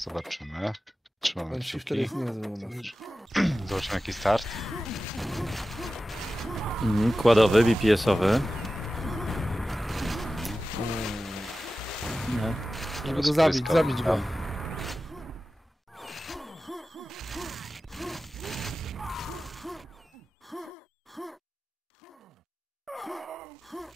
Zobaczymy. Trzymamy Ten shifter kciuki. jest niezły u nas. Zobaczymy jaki start. Mhm, kładowy, BPS-owy. No. Żeby go zabić, zabić go.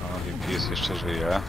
No, VPS jeszcze żyje.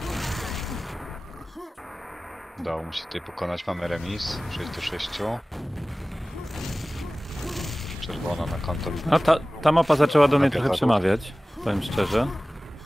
Udało mu się tutaj pokonać. Mamy remis. 6 do 6. Czerwona na konto. No ta, ta mapa zaczęła do mnie trochę padło. przemawiać, powiem szczerze.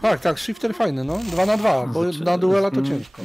Tak, tak, shifter fajny, no. Dwa na dwa, bo Znaczy- na duela to mm. ciężko.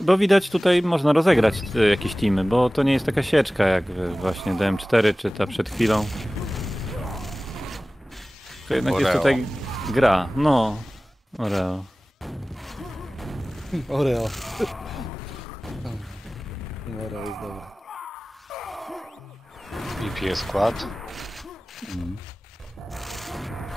Bo widać tutaj można rozegrać e, jakieś teamy, bo to nie jest taka sieczka jak właśnie DM4 czy ta przed chwilą. To jednak jest Oreo. tutaj gra. No, Oreo. Oreo. Oreo jest dobra. VPS skład.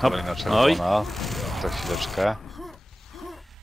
Hop. Kolejna Oj. czerwona. Za chwileczkę.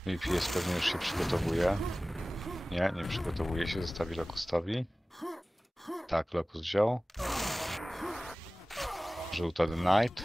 VPS pewnie już się przygotowuje. Nie, nie przygotowuje się. Zostawi Locustowi. Tak, Locus wziął. Żółta The Knight.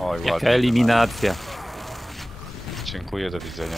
Oj, Jaka ładnie. eliminacja. Dziękuję, do widzenia.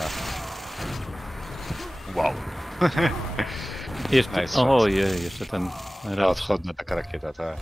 Wow. Jeszcze, Nice ojej, jeszcze ten raz. odchodna taka rakieta, tak.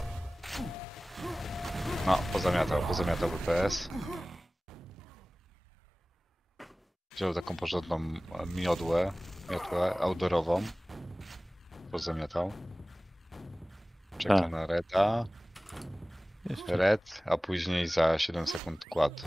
No, pozamiatał, pozamiatał WPS. Wziął taką porządną e, miodłę, miotłę outdoorową. Pozamiatał. Czeka Tak. na Reda. Jeszcze Red, a później za 7 sekund kład.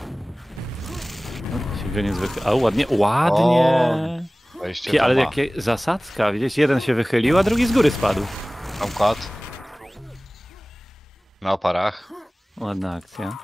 No, się go nie zwykle. A ładnie, ładnie. Kie, ale jakie zasadzka, widzisz, jeden się wychylił, a drugi z góry spadł. Tam kład. Na oparach. Ładna akcja.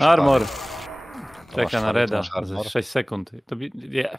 Armor. pary. To Czeka na Reda masz armor. za 6 sekund. To, bi- nie,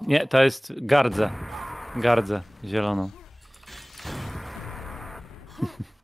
nie, to jest gardza. Gardzę zieloną.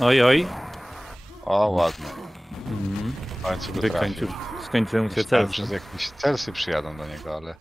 Oj, oj. O, ładnie. Mhm. W końcu go Wykończył, skończył mu się cel. jakieś celsy przyjadą do niego, ale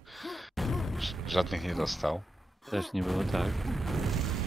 żadnych nie dostał. Też nie było tak.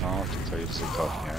No, tutaj ryzykownie.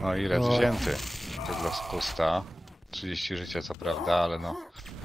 No i red wzięty. Tego z kusta. 30 życia co prawda, ale no,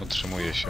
utrzymuje się.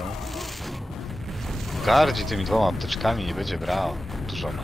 Gardzi tymi dwoma apteczkami nie będzie brał. Dużo ma.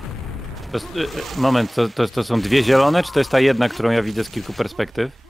To jest, y, y, moment, to, to, to są dwie zielone, czy to jest ta jedna, którą ja widzę z kilku perspektyw?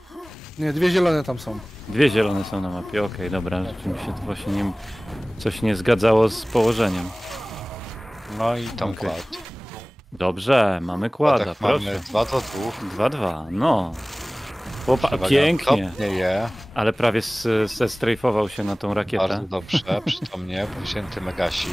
Nie, dwie zielone tam są. Dwie zielone są na mapie, okej, dobra, rzeczywiście to właśnie nie, coś nie zgadzało z położeniem. No i tam Okej. kład. Dobrze, mamy kłada, tak proszę. mamy 2 do 2. 2-2, no. Chłopa, pięknie, No. ale prawie zestrajfował się na tą rakietę. Bardzo dobrze, przytomnie, wzięty megasik.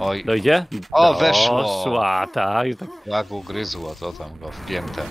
Oj, Dojdzie? O, weszło. Doszła, tak. tak. jak ugryzło, to tam go wpięte.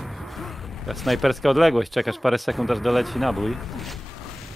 Ta snajperska odległość, czekasz parę sekund aż doleci nabój.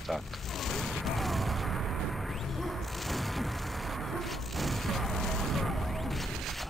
Tak.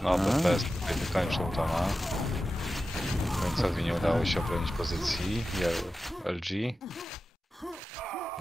No, BPS tutaj wykończył Toma. Końcowi nie udało się obronić pozycji. LG.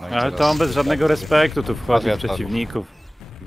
No Ale to on bez żadnego respektu tu wchodzi w przeciwników.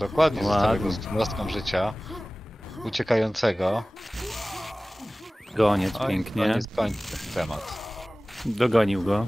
Dokładnie, zostawię go Ładnie. z 12 życia. Uciekającego. Goniec No pięknie. koniec kończy temat. Dogonił go.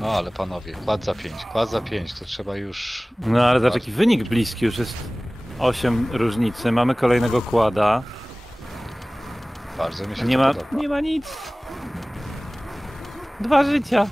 No ale panowie, kład za 5, kład za 5, to trzeba już... No ale zobacz jaki wynik bliski, już jest 8 różnicy. Mamy kolejnego kłada. Bardzo mi się Nie to ma, podoba. nie ma nic. Dwa życia.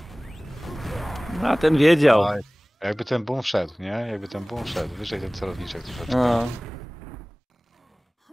No, A ten wiedział. Aj, Jakby ten boom wszedł, nie? Jakby ten boom wszedł, wyżej ten celowniczek troszeczkę. No.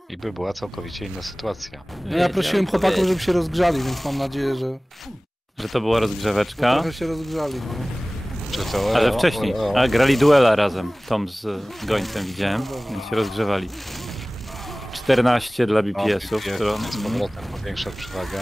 I by była całkowicie inna sytuacja. No ja prosiłem chłopaków, żeby się rozgrzali, więc mam nadzieję, że Że to była rozgrzeweczka. trochę się rozgrzali. No. Czy to Ale wcześniej. Oreo? A grali duela razem. Tom z gońcem widziałem, więc się rozgrzewali. 14 dla No, BPS-ów, BPS którą Z powrotem powiększa przewagę.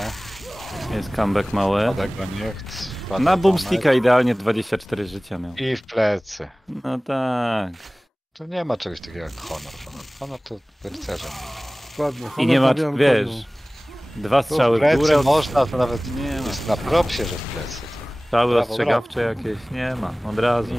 Jest comeback mały. Tego nie chcę. Na boomsticka idealnie 24 życia miał. I w plecy. No tak. To nie ma czegoś takiego jak honor. Honor, honor to rycerzem. Dokładnie. I nie ma, wiesz. Dwa Tu strzały w w górę, plecy od... można, to nawet nie ma. jest na propsie, że w plecy. Strzały brawo, ostrzegawcze jakieś, nie ma, od razu.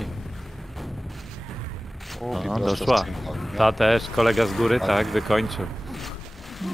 Łupi No, prosto w doszła. cymbał, nie? Ta też, kolega z góry, Tak. tak, wykończył.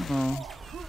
No.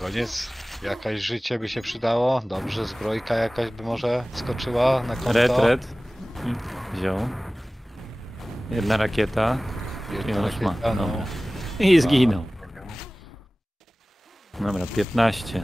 Koniec. Jakaś życie by się przydało. Dobrze, zbrojka jakaś by może skoczyła na konto. Red, red. I Wziął. Jedna rakieta. Jedna ma, rakieta, no. dobra. I zginął. Dobra, 15.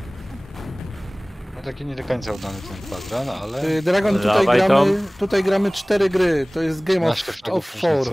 no taki nie do końca udany ten kwadran, ale... Dragon, tutaj Dawaj, gramy, Tom. tutaj gramy cztery gry. To jest Game of, 15 of Four.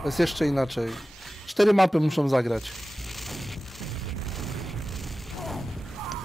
To jest jeszcze inaczej. Cztery mapy muszą zagrać.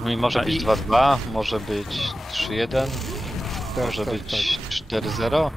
No i może być i- 2-2, może być 3-1, Tak, może tak, być 4-0.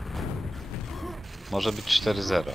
Może być 4-0. Tak.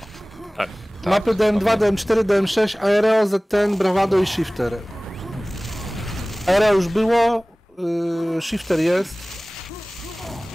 tak. Mapy DM2, DM4, DM6, Aereo, ZTN, Bravado i Shifter. Aereo już było, yy, Shifter jest.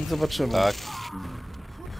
I zobaczymy. Tak.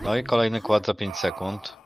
No i kolejny kład za 5 sekund.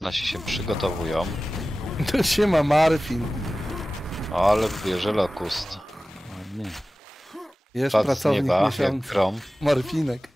Nasi się przygotowują. To się ma Marfin. Ale bierze Locust. Ładnie. Jest Spadł pracownik nieba jak miesiąca. grom. Marfinek.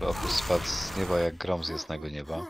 Locust spadł z nieba jak grom z jasnego nieba.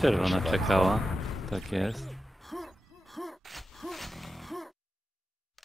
Czerwona Proszę czekała. Tak jest.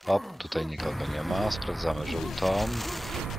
Hop, tutaj nikogo nie ma. Sprawdzamy żółtą.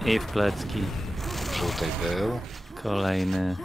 I w plecki. W żółtej był. Kolejny.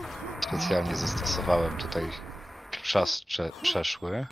Specjalnie zastosowałem tutaj czas prze przeszły.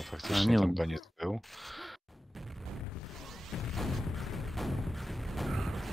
A, faktycznie nie tam um- koniec był.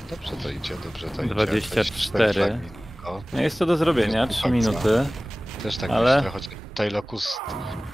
Dobrze to idzie, dobrze to idzie. 24. fragi tylko. No jest to do zrobienia, Do 3 końca. minuty. Też tak Ale- myślę, choć tutaj Locus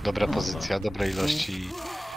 dobra pozycja, dobre ilości.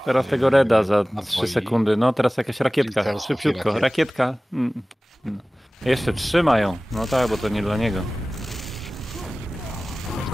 Teraz tego reda za Naboi. 3 sekundy. No teraz jakaś rakietka. Szybciutko. rakiet. Rakietka. Mm. No. Jeszcze trzy mają. No tak, bo to nie dla niego.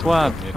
Ładnie.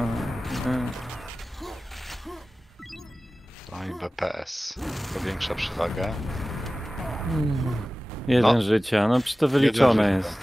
No i BPS. Powiększa przewagę. Jeden No. życia. No przecież to wyliczone jest.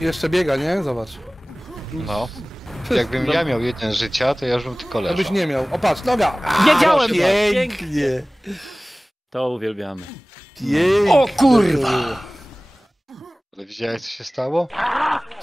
Jeszcze biega, nie? Zobacz. No. Jakbym ja miał jeden życia, to ja już bym tylko leżał. nie miał. O patrz, noga! Wiedziałem! Pięknie! To uwielbiamy. Pięknie! O kurwa! Ale widziałeś co się stało?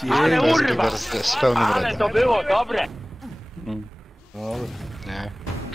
Pięknie! To jest Biegar z, z pełnym redem. było dobre!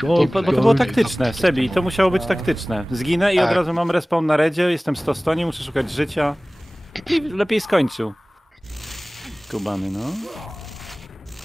Bo, bo to było taktyczne, Sebi, to musiało być taktyczne. Zginę i od Tak. razu mam respawn na redzie, jestem 100 stoni, muszę szukać życia. I lepiej skończył. Kubany, no.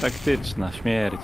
Taktyczna śmierć.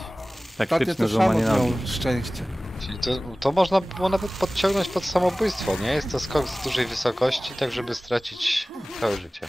Ostatnio Taktyczne też złamanie miał nogi. szczęście. Czyli to, to można było nawet podciągnąć pod samobójstwo, nie? Jest to skok z dużej wysokości, tak żeby stracić całe życie.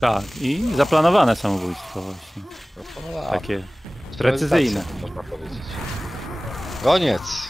Tak, i zaplanowane samobójstwo właśnie. No, a, Takie z precyzyjne. precyzyjne, Można powiedzieć. Koniec!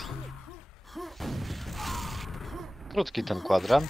Krótki ten kwadran.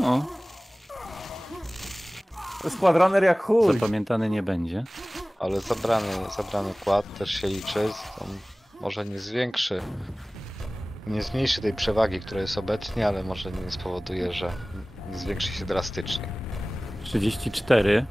No, Składraner jak chuj. zapamiętany nie będzie. Ale zabrany, zabrany kład też się liczy. On może nie zwiększy, nie zmniejszy tej przewagi, która jest obecnie, ale może nie spowoduje, że nie zwiększy się drastycznie. 34.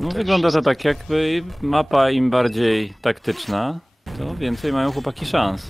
No wygląda to tak jakby mapa im bardziej taktyczna, to więcej mają chłopaki szans.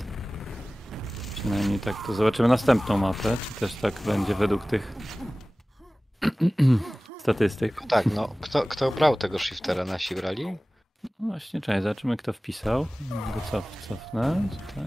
Przynajmniej tak to zobaczymy następną mapę, czy też tak będzie według tych statystyk. Tak, no, kto, kto brał tego shiftera? Nasi brali? No właśnie, czekaj, zobaczymy kto wpisał. Go cof, cofnę tutaj.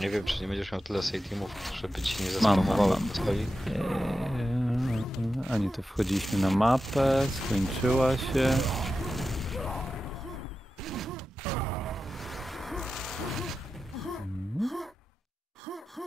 Nie wiem, czy nie będziesz miał tyle save teamów, żeby ci nie Mam, mam, mam. swoi. Eee, A nie, to wchodziliśmy na mapę, skończyła się.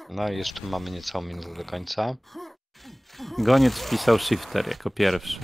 No i jeszcze mamy niecałą minutę do końca. Goniec wpisał shifter jako pierwszy.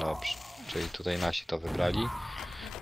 Dobrze, czyli tutaj nasi to wybrali.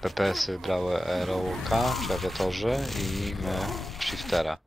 PPS-y wybrały Aerołka, czy awiatorzy i my Shiftera.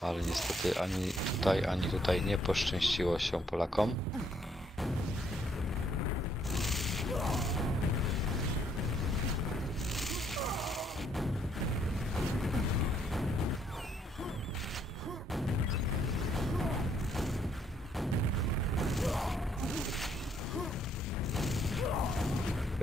Ale niestety ani tutaj, ani tutaj nie poszczęściło się Polakom.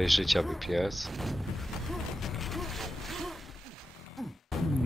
Weź życia, wypies.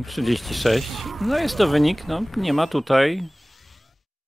36. No jest to wynik, no nie ma tutaj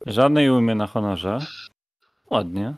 żadnej ujmy na honorze. Ładnie.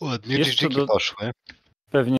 Ładnie, Jeszcze do... poszły. Pewnie